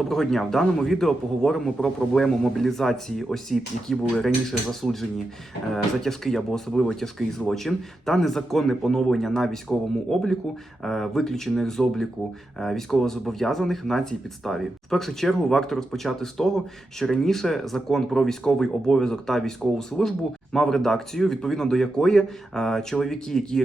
Доброго дня! В даному відео поговоримо про проблему мобілізації осіб, які були раніше засуджені е, за тяжкий або особливо тяжкий злочин, та незаконне поновлення на військовому обліку, е, виключених з обліку е, військовозобов'язаних на цій підставі. В першу чергу варто розпочати з того, що раніше закон про військовий обов'язок та військову службу мав редакцію, відповідно до якої е, чоловіки, які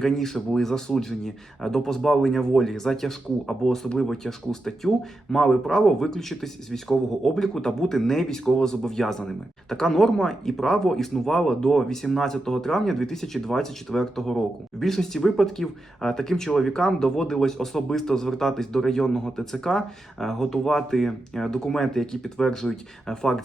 раніше були засуджені е, до позбавлення волі за тяжку або особливо тяжку статтю, мали право виключитись з військового обліку та бути не військовозобов'язаними. Така норма і право існувало до 18 травня 2024 року. В більшості випадків е, таким чоловікам доводилось особисто звертатись до районного ТЦК, готувати документи, які підтверджують факт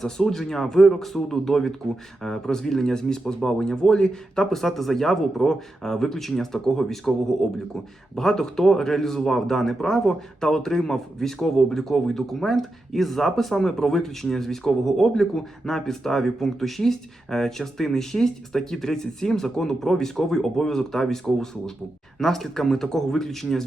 засудження, вирок суду, довідку про звільнення з місць позбавлення волі та писати заяву про е, виключення з такого військового обліку. Багато хто реалізував дане право та отримав військово-обліковий документ із записами про виключення з військового обліку на підставі пункту 6 е, частини 6 статті 37 закону про військовий обов'язок та військову службу. Наслідками такого виключення з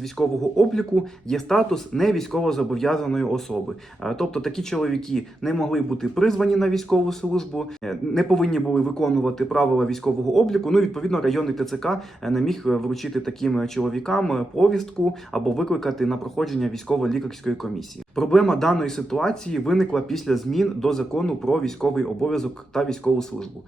військового обліку є статус невійськовозобов'язаної особи. Е, Тобто такі чоловіки не могли бути призвані на військову службу, не повинні були виконувати правила військового обліку. Ну, відповідно, районний ТЦК е, не міг е, вручити таким чоловікам е, повістку або викликати на проходження військово-лікарської комісії. Проблема даної ситуації виникла після змін до закону про військовий обов'язок та військову службу.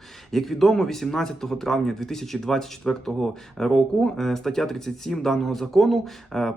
Як відомо, 18 травня 2024 року стаття 37 даного закону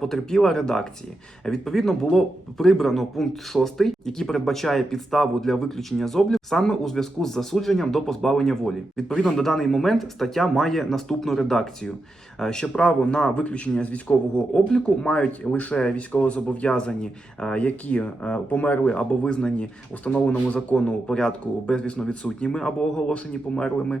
потерпіла редакції. Відповідно, було прибрано пункт 6, який передбачає підставу для виключення з обліку саме у зв'язку з засудженням до позбавлення волі. Відповідно, на даний момент стаття має наступну редакцію: е, що право на виключення з військового обліку мають лише військовозобов'язані, е, які е, померли або визнані у встановленому закону порядку безвісно відсутніми або оголошені померлими,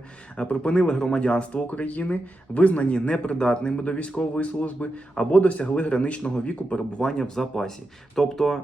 припинили громадянство України, визнані непридатними до військової служби або досягли граничного віку перебування в запасі. Тобто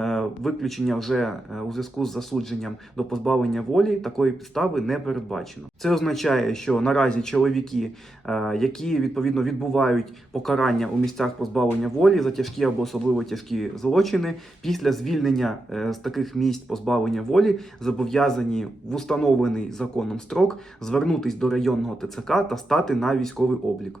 виключення вже у зв'язку з засудженням до позбавлення волі такої підстави не передбачено. Це означає, що наразі чоловіки, е, які відповідно відбувають покарання у місцях позбавлення волі за тяжкі або особливо тяжкі злочини, після звільнення е, з таких місць позбавлення волі зобов'язані в установлений законом строк звернутись до районного ТЦК та стати на військовий облік.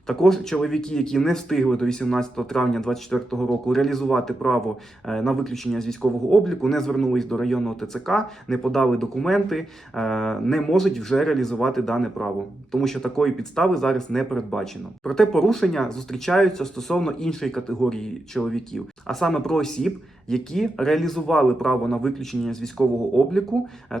Також чоловіки, які не встигли до 18 травня 2024 року реалізувати право е, на виключення з військового обліку, не звернулись до районного ТЦК, не подали документи, е, не можуть вже реалізувати дане право, тому що такої підстави зараз не передбачено. Проте порушення зустрічаються стосовно іншої категорії чоловіків, а саме про осіб, які реалізували право на виключення з військового обліку е,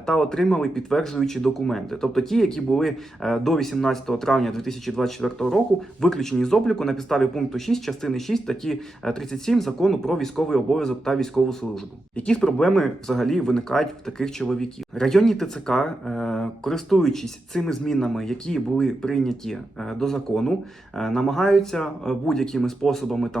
та отримали підтверджуючі документи, тобто ті, які були е, до 18 травня 2024 року виключені з обліку на підставі пункту 6 частини 6 статті е, 37 закону про військовий обов'язок та військову службу. Які проблеми взагалі виникають в таких чоловіків? Районні ТЦК, е, користуючись цими змінами, які були прийняті е, до закону, е, намагаються е, будь-якими способами та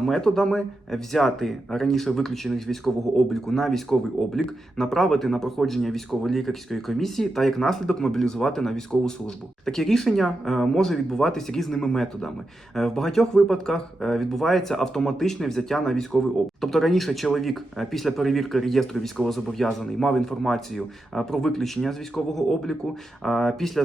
методами взяти раніше виключених з військового обліку на військовий облік, направити на проходження військово-лікарської комісії та як наслідок мобілізувати на військову службу. Таке рішення е, може відбуватися різними методами. Е, В багатьох випадках е, відбувається автоматичне взяття на військовий облік. Тобто раніше чоловік е, після перевірки реєстру військовозобов'язаний мав інформацію е, про виключення з військового обліку. Е, Після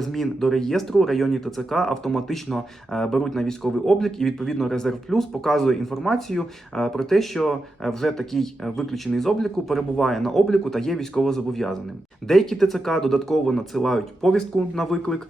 змін до реєстру районні ТЦК автоматично беруть на військовий облік і відповідно резерв плюс показує інформацію про те, що вже такий виключений з обліку перебуває на обліку та є військовозобов'язаним. Деякі ТЦК додатково надсилають повістку на виклик,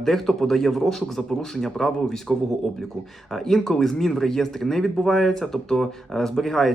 дехто подає в розшук за порушення правил військового обліку. Інколи змін в реєстрі не відбувається, тобто е,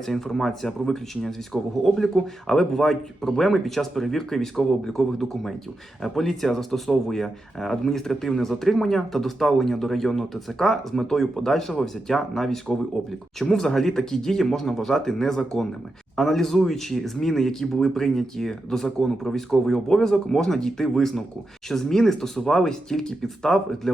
зберігається інформація про виключення з військового обліку, але бувають проблеми під час перевірки військово-облікових документів. Е, Поліція застосовує е, адміністративне затримання та доставлення до районного ТЦК з метою подальшого взяття на військовий облік. Чому взагалі такі дії можна вважати незаконними? Аналізуючи зміни, які були прийняті до закону про військовий обов'язок, можна дійти висновку, що зміни стосувались тільки підстав для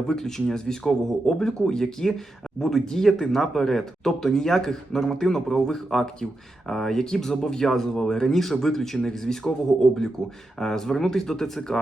виключення з військового обліку, які будуть діяти наперед, тобто ніяких нормативно-правових актів, е, які б зобов'язували раніше виключених з військового обліку е, звернутись до ТЦК,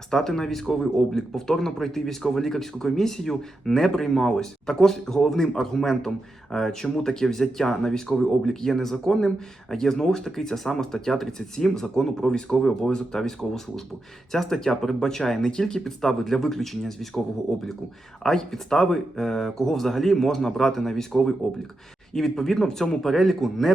стати на військовий облік, повторно пройти військово-лікарську комісію, не приймалось. Також головним аргументом, е, чому таке взяття на військовий облік є незаконним, є є знову ж таки ця сама стаття 37 закону про військовий обов'язок та військову службу. Ця стаття передбачає не тільки підстави для виключення з військового обліку, а й підстави, е, кого взагалі можна брати на військовий облік. І відповідно в цьому переліку не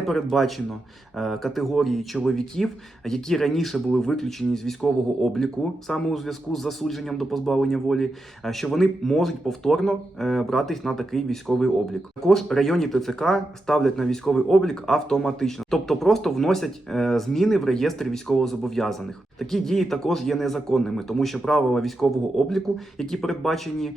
передбачено е, категорії чоловіків, які раніше були виключені з військового обліку, саме у зв'язку з засудженням до позбавлення волі, е, що вони можуть повторно е, братись на такий військовий облік. Також районні ТЦК ставлять на військовий облік автоматично, тобто просто вносять зміни в реєстр військовозобов'язаних. Такі дії також є незаконними, тому що правила військового обліку, які передбачені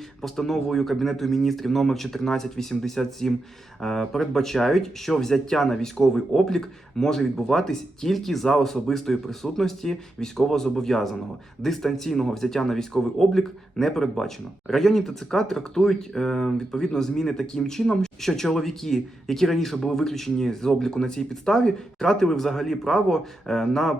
постановою Кабінету міністрів номер 1487, е, передбачають, що взяття на військовий облік може відбуватись тільки за особистої присутності військовозобов'язаного. Дистанційного взяття на військовий облік не передбачено. Районні ТЦК трактують е, відповідно зміни таким чином, що чоловіки, які раніше були виключені з обліку на цій підставі, втратили взагалі право е, на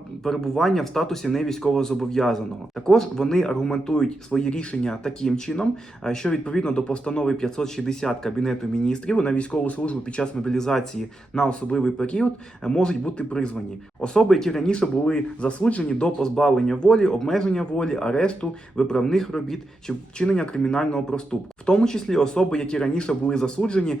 перебування в статусі невійськовозобов'язаного. Також вони аргументують свої рішення таким чином, е, що відповідно до постанови 560 Кабінету міністрів на військову службу під час мобілізації на особливий період е, можуть бути призвані особи, які раніше були засуджені до позбавлення волі, обмеження волі, арешту, виправних робіт чи вчинення кримінального проступку, в тому числі особи, які раніше були засуджені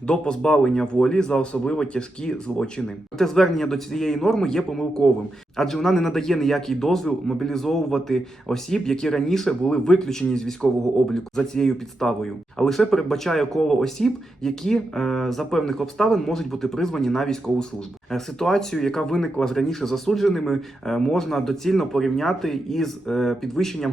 до позбавлення волі за особливо тяжкі злочини. Проте звернення до цієї норми є помилковим, адже вона не надає ніякий дозвіл мобілізовувати осіб, які раніше були виключені з військового обліку за цією підставою, а лише передбачає коло осіб, які е, за певних обставин можуть бути призвані на військову службу. Е, Ситуацію, яка виникла з раніше засудженими, е, можна доцільно порівняти із е, підвищенням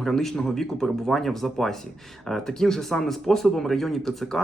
граничного віку перебування в запасі. Таким же самим способом районні ТЦК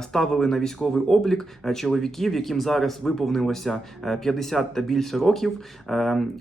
ставили на військовий облік чоловіків, яким зараз виповнилося е, 50 та більше років.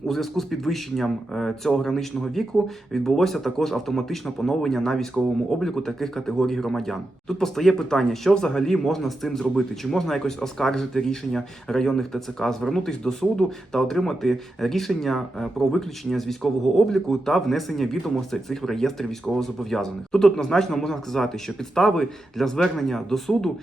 У зв'язку з підвищенням цього граничного віку відбулося також автоматичне поновлення на військовому обліку таких категорій громадян. Тут постає питання, що взагалі можна з цим зробити? Чи можна якось оскаржити рішення районних ТЦК, звернутись до суду та отримати рішення е, про виключення з військового обліку та внесення відомостей цих в реєстр військовозобов'язаних? Тут однозначно можна сказати, що підстави для звернення до суду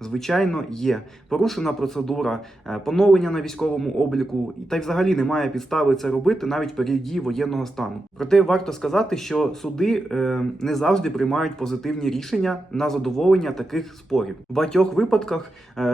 звичайно є. Порушена процедура е, поновлення на військовому обліку, і та й взагалі немає підстави це робити навіть в дії воєнного стану. Проте варто сказати, що суди е, не завжди приймають позитивні рішення на задоволення таких спорів. В багатьох випадках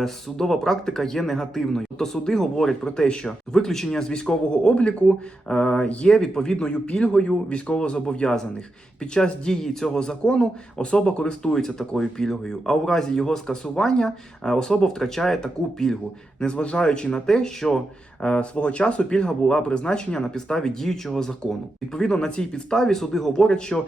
судова практика є негативною. Тобто суди говорять про те, що виключення з військового обліку е, є відповідною пільгою військовозобов'язаних. Під час дії цього закону особа користується такою пільгою, а у разі його скасування е, особа втрачає таку пільгу, незважаючи на те, що е, свого часу пільга була призначена на підставі діючого закону. Відповідно на цій підставі суди говорять, що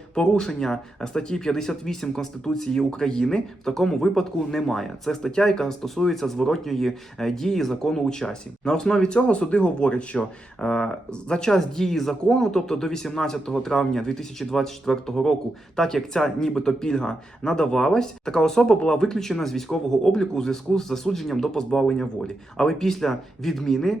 порушення статті 58 Конституції України в такому випадку немає. Це стаття, яка стосується зворотньої е, дії закону у часі. На основі цього суди говорять, що е, за час дії закону, тобто до 18 травня 2024 року, так як ця нібито пільга надавалась, така особа була виключена з військового обліку у зв'язку з засудженням до позбавлення волі. Але після відміни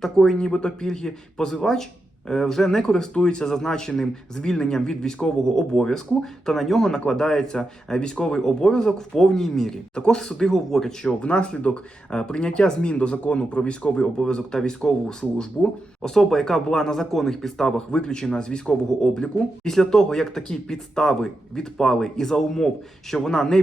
такої нібито пільги позивач. Е, Вже не користується зазначеним звільненням від військового обов'язку, та на нього накладається е, військовий обов'язок в повній мірі. Також суди говорять, що внаслідок е, прийняття змін до закону про військовий обов'язок та військову службу особа, яка була на законних підставах виключена з військового обліку, після того як такі підстави відпали і за умов, що вона не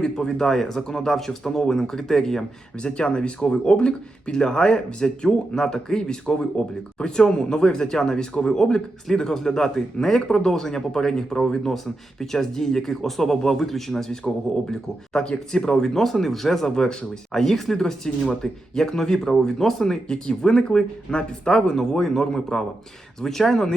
відповідає законодавчо встановленим критеріям взяття на військовий облік, підлягає взяттю на такий військовий облік. При цьому нове взяття на військовий облік слід розглядати не як продовження попередніх правовідносин, під час дії яких особа була виключена з військового обліку, так як ці правовідносини вже завершились, а їх слід розцінювати як нові правовідносини, які виникли на підстави нової норми права. Звичайно, не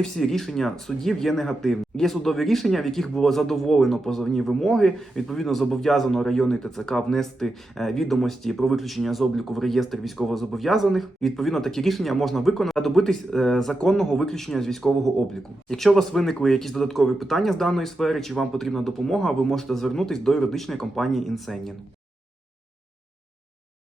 всі рішення судів є негативні. Є судові рішення, в яких було задоволено позовні вимоги. Відповідно, зобов'язано районний ТЦК внести е, відомості про виключення з обліку в реєстр військовозобов'язаних. Відповідно, такі рішення можна виконати та добитись е, законного виключення військового обліку. Якщо у вас виникли якісь додаткові питання з даної сфери, чи вам потрібна допомога, ви можете звернутись до юридичної компанії Інсенін.